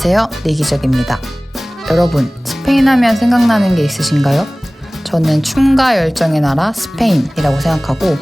안녕하세요. 리기적입니다. 여러분, 스페인 하면 생각나는 게 있으신가요? 저는 춤과 열정의 나라 스페인이라고 생각하고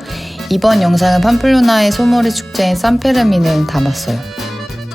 이번 영상은 팜플로나의 소머리 축제인 산페르민을 담았어요.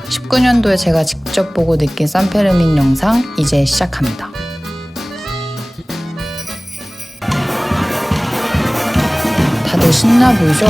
19년도에 제가 직접 보고 느낀 산페르민 영상 이제 시작합니다. 다들 신나 보이죠?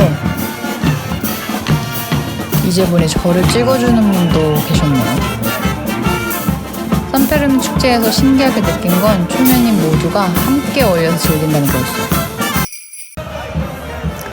이제 보니 저를 찍어주는 분도 계셨네요. 산페르민 축제에서 신기하게 느낀 건 초면인 모두가 함께 어울려서 즐긴다는 거였어요.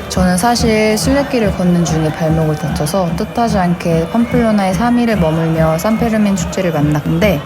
저는 사실 순례길을 걷는 중에 발목을 다쳐서 뜻하지 않게 팜플로나에 3일을 머물며 산페르민 축제를 만났는데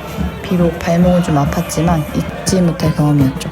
비록 발목은 좀 아팠지만 잊지 못할 경험이었죠.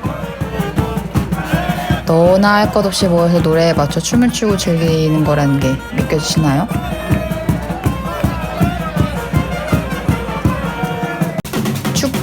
너나 할 것 없이 모여서 노래에 맞춰 춤을 추고 즐기는 거라는 게 느껴지시나요?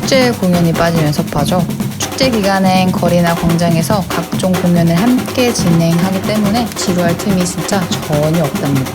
축제 공연이 빠지면 섭하죠. 축제 기간엔 거리나 광장에서 각종 공연을 함께 진행하기 때문에 지루할 틈이 진짜 전혀 없답니다.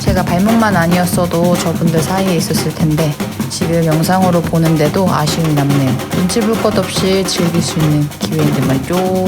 제가 발목만 아니었어도 저분들 사이에 있었을 텐데 지금 영상으로 보는데도 아쉬움이 남네요. 눈치 볼 것 없이 즐길 수 있는 기회인데 말이죠.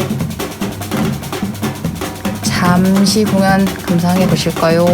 잠시 공연 감상해 보실까요?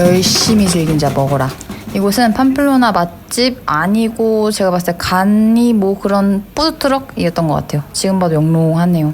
열심히 즐긴 자 먹어라. 이곳은 팜플로나 맛집 아니고 제가 봤을 때 간이 뭐 그런 푸드트럭이었던 것 같아요. 지금 봐도 영롱하네요.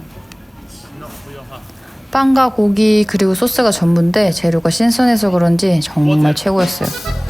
빵과 고기 그리고 소스가 전부인데 재료가 신선해서 그런지 정말 최고였어요.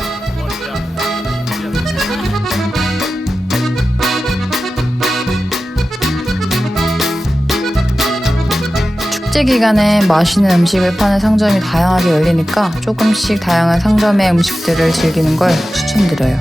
축제 기간에 맛있는 음식을 파는 상점이 다양하게 열리니까 조금씩 다양한 상점의 음식들을 즐기는 걸 추천드려요.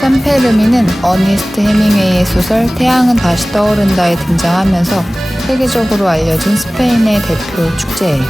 산페르미는 어니스트 해밍웨이의 소설 태양은 다시 떠오른다에 등장하면서 세계적으로 알려진 스페인의 대표 축제예요.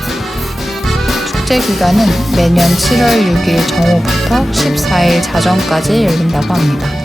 축제 기간은 매년 7월 6일 정오부터 14일 자정까지 열린다고 합니다.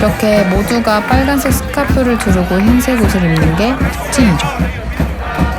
이렇게 모두가 빨간색 스카프를 두르고 흰색 옷을 입는 게 특징이죠.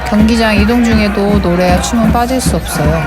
경기장 이동 중에도 노래와 춤은 빠질 수 없어요.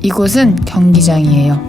이곳은 경기장이에요.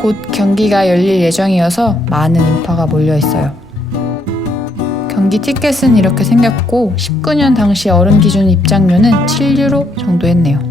곧 경기가 열릴 예정이어서 많은 인파가 몰려 있어요. 경기 티켓은 이렇게 생겼고 19년 당시 어른 기준 입장료는 7유로 정도 했네요.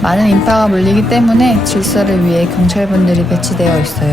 많은 인파가 몰리기 때문에 질서를 위해 경찰분들이 배치되어 있어요.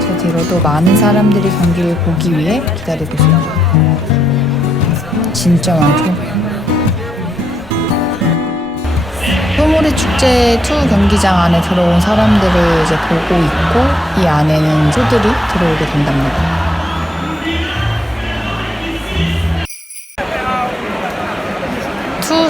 제 뒤로도 많은 사람들이 경기를 보기 위해 기다리고 있어요. 진짜 많죠? 소모리 축제 투 경기장 안에 들어온 사람들을 이제 보고 있고 이 안에는 소들이 들어오게 된답니다.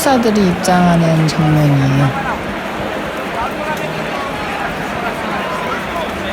투우사들이 입장하는 장면이에요.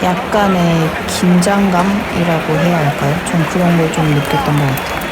약간의 긴장감이라고 해야 할까요? 전 그런 걸 좀 느꼈던 것 같아요.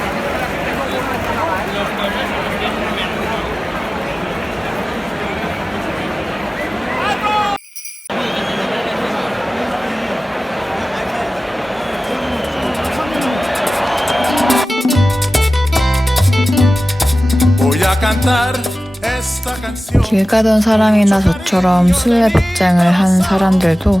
길 가던 사람이나 저처럼 술래 복장을 한 사람들도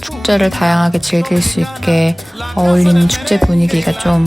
축제를 다양하게 즐길 수 있게 어울리는 축제 분위기가 좀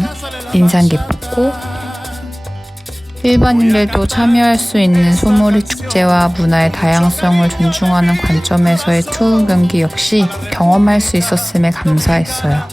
인상 깊었고 일반인들도 참여할 수 있는 소몰이 축제와 문화의 다양성을 존중하는 관점에서의 투우 경기 역시 경험할 수 있었음에 감사했어요.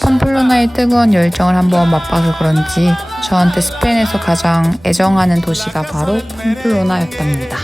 팜플로나의 뜨거운 열정을 한번 맛봐서 그런지 저한테 스페인에서 가장 애정하는 도시가 바로 팜플로나였답니다.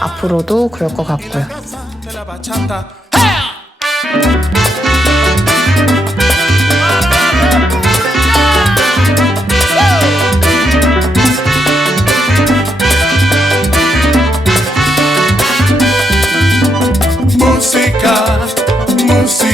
앞으로도 그럴 것 같고요.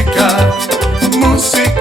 música, música.